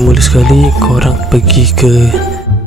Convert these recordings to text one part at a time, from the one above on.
Baru sekali korang pergi ke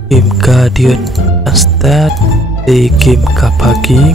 game Guardian. Start di game car parking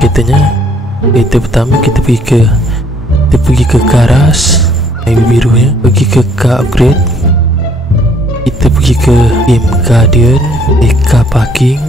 Katanya Kita pertama kita pergi ke Kita pergi ke garas Air biru ya. Pergi ke car upgrade. Kita pergi ke game Guardian Di car parking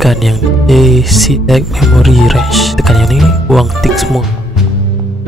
Tekan yang A select memory range. Tekan yang ni Buang tick semua.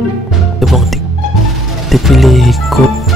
Kita buang tick Kita pilih code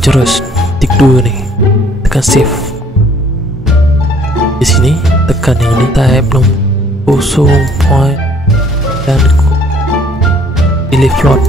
Dangerous Tick 2 ni. Tekan save. Di sini Tekan yang ni Type nombor Kosong point Dan Pilih float.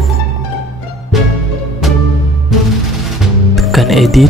Tekan edit.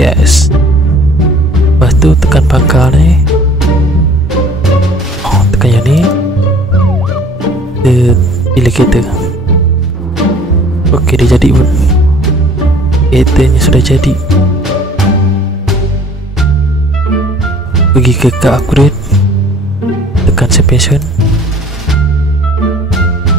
Yes. Lepas tu tekan pangkal ni. Oh, Tekan yang ni. Dia pilih kereta Okey dia jadi pun. Keretanya sudah jadi. Pergi ke car upgrade Tekan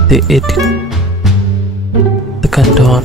Kita edit. Tekan down